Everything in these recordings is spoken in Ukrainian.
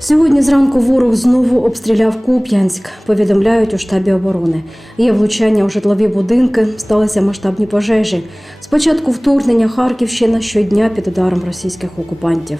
Сьогодні зранку ворог знову обстріляв Куп'янськ. Повідомляють у штабі оборони. Є влучання у житлові будинки, сталися масштабні пожежі. Спочатку вторгнення Харківщина щодня під ударом російських окупантів.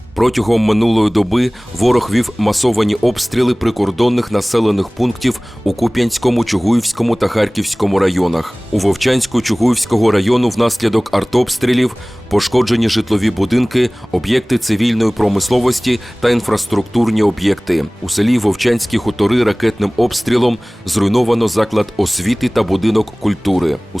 Протягом минулої доби ворог вів масовані обстріли прикордонних населених пунктів у Куп'янському, Чугуївському та Харківському районах. У Вовчанську Чугуївського району внаслідок артобстрілів пошкоджені житлові будинки, об'єкти цивільної промисловості та інфраструктурні об'єкти. У селі Вовчанські хутори ракетним обстрілом зруйновано заклад освіти та будинок культури. У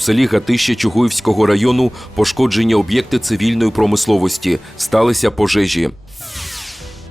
селі Гатище Чугуївського району пошкоджені об'єкти цивільної промисловості, сталися пожежі.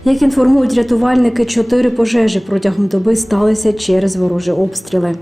Як інформують рятувальники, чотири пожежі протягом доби сталися через ворожі обстріли.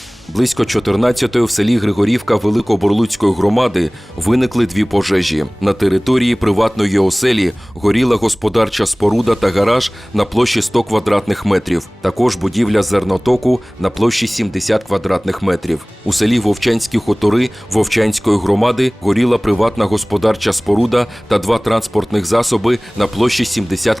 Близько 14-ї в селі Григорівка Великоборлуцької громади виникли дві пожежі. На території приватної оселі горіла господарча споруда та гараж на площі 100 квадратних метрів. Також будівля зернотоку на площі 70 квадратних метрів. У селі Вовчанські хутори Вовчанської громади горіла приватна господарча споруда та два транспортних засоби на площі 70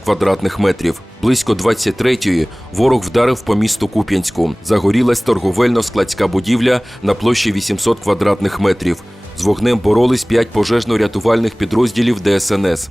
квадратних метрів. Близько 23-ї ворог вдарив по місту Куп'янську. Загорілась торговельно-складська будівля на площі 800 квадратних метрів. З вогнем боролись п'ять пожежно-рятувальних підрозділів ДСНС.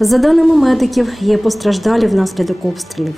За даними медиків, є постраждалі внаслідок обстрілів.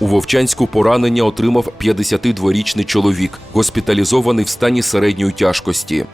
У Вовчанську поранення отримав 52-річний чоловік, госпіталізований в стані середньої тяжкості.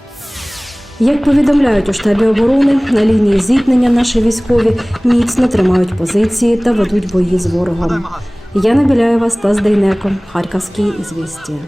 Як повідомляють у штабі оборони, на лінії зіткнення наші військові міцно тримають позиції та ведуть бої з ворогом. Яна Біляєва, Стас Дейнеко, Харківські ізвістія.